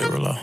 Derulo.